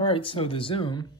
All right, so the Zoom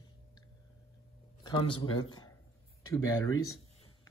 comes with two batteries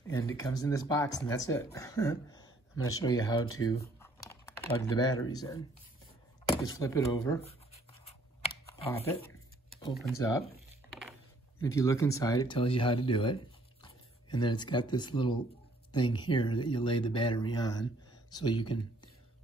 and it comes in this box and that's it. I'm gonna show you how to plug the batteries in. Just flip it over, pop it, opens up. And if you look inside, it tells you how to do it. And then it's got this little thing here that you lay the battery on so you can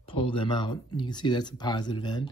pull them out. And you can see that's the positive end.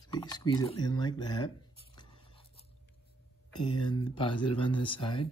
So you squeeze it in like that. Positive on this side.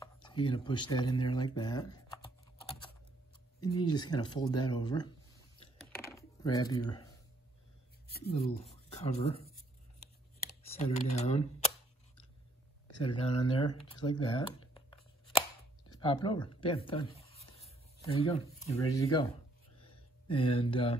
So you're gonna push that in there like that. And you just kind of fold that over. Grab your little cover, set her down, set her down on there, just like that. Just pop it over, bam, done. There you go, you're ready to go. And uh,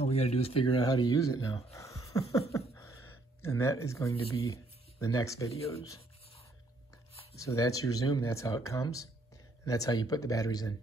all we gotta do is figure out how to use it now. and that is going to be the next videos. So that's your Zoom, that's how it comes. And that's how you put the batteries in.